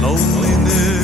loneliness.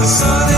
the sun.